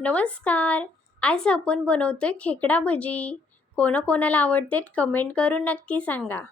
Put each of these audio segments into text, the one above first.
नमस्कार. आज आपण बनवतोय खेकडा भजी. कोणाकोणाला आवडते कमेंट करून नक्की सांगा.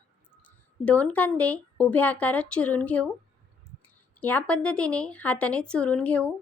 दोन कांदे उभ्या आकारात चिरून घेऊ. या पद्धतीने हाताने चुरून घेऊ.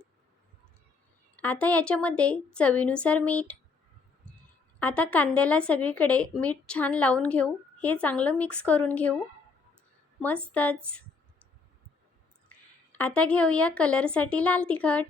आता याच्यामध्ये चवीनुसार मीठ. आता कांद्याला सगळीकडे मीठ छान लावून घेऊ. हे चांगलं मिक्स करून घेऊ. मस्तच. आता घेऊया कलरसाठी लाल तिखट.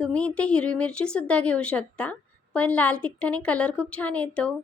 तुम्ही इथे हिरवी मिरचीसुद्धा घेऊ शकता पण लाल तिखटाने कलर खूप छान येतो.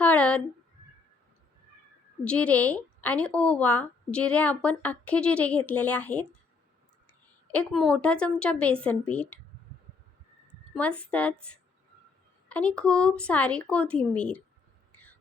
हळद जिरे आणि ओवा जिरे आपण अख्खे जिरे घेतलेले आहेत. एक मोठा चमचा बेसन पीठ मस्तच. आणि खूप सारी कोथिंबीर.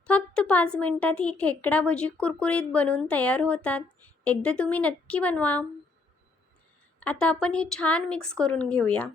फक्त पाच मिनटात ही खेकडा भजी कुरकुरीत बनवून तयार होतात. एकदा तुम्ही नक्की बनवा. आता आपण हे छान मिक्स करून घेऊया.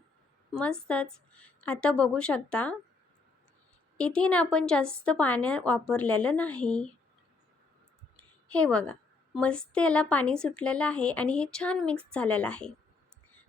मस्तच. आता बघू शकता इथे ना आपण जास्त पाण्या वापरलेलं नाही. हे बघा मस्त याला पाणी सुटलेलं आहे आणि हे छान मिक्स झालेलं आहे.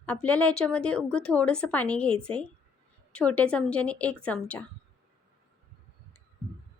आपल्याला याच्यामध्ये उगं थोडंसं पाणी घ्यायचं आहे छोट्या चमच्याने एक चमचा.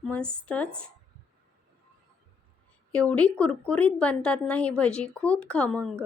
मस्तच. एवढी कुरकुरीत बनतात ना ही भजी खूप खमंग.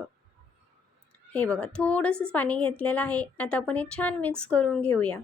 हे बघा थोडंसंच पाणी घेतलेलं आहे. आता आपण हे छान मिक्स करून घेऊया.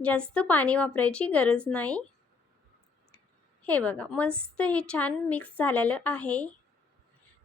जास्त पाणी वापरायची गरज नाही. हे बघा मस्त हे छान मिक्स झालेलं आहे.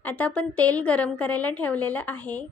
आता आपण तेल गरम करायला ठेवलेलं आहे.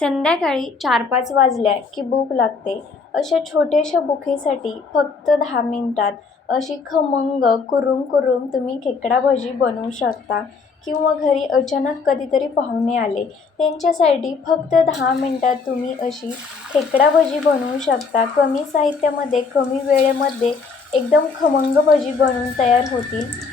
संध्याकाळी चार पाच वाजल्या की भूक लागते. अशा छोट्याशा भुकेसाठी फक्त दहा मिनटात अशी खमंग कुरुम कुरुम तुम्ही खेकडा भजी बनवू शकता किंवा घरी अचानक कधीतरी पाहुणे आले. त्यांच्यासाठी फक्त दहा मिनटात तुम्ही अशी खेकडा भजी बनवू शकता. कमी साहित्यामध्ये कमी वेळेमध्ये एकदम खमंग भजी बनवून तयार होतील.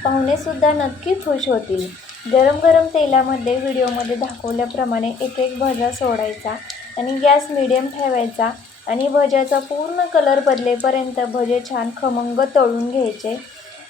पाहुणेसुद्धा नक्की खुश होतील. गरम गरम तेलामध्ये व्हिडिओमध्ये दाखवल्याप्रमाणे एक एक भजा सोडायचा आणि गॅस मिडियम ठेवायचा आणि भज्याचा पूर्ण कलर बदलेपर्यंत भजे छान खमंग तळून घ्यायचे.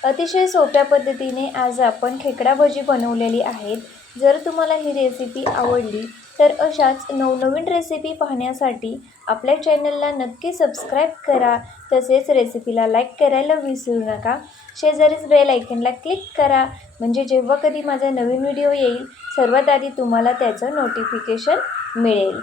अतिशय सोप्या पद्धतीने आज आपण खेकडा भजी बनवलेली आहेत. जर तुम्हाला ही रेसिपी आवडली तर अशाच नवनवीन रेसिपी पाहण्यासाठी आपल्या चॅनलला नक्की सबस्क्राईब करा. तसेच रेसिपीला लाईक करायला विसरू नका. शेजारीच बेल आयकनला क्लिक करा. म्हणजे जेव्हा कधी माझा नवीन व्हिडिओ येईल सर्वात आधी तुम्हाला त्याचं नोटिफिकेशन मिळेल.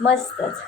मस्तच.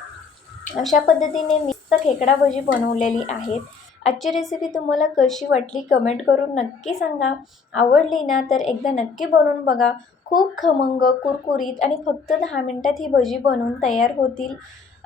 अशा पद्धतीने मी खेकडा भजी बनवलेली आहेत. आजची रेसिपी तुम्हाला कशी वाटली कमेंट करून नक्की सांगा. आवडली ना तर एकदा नक्की बनवून बघा. खूप खमंग कुरकुरीत आणि फक्त दहा मिनटात ही भजी बनवून तयार होतील.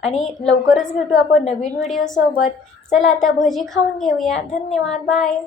आणि लवकरच भेटू आपण नवीन व्हिडिओसोबत चला आता भजी खाऊन घेऊया. धन्यवाद. बाय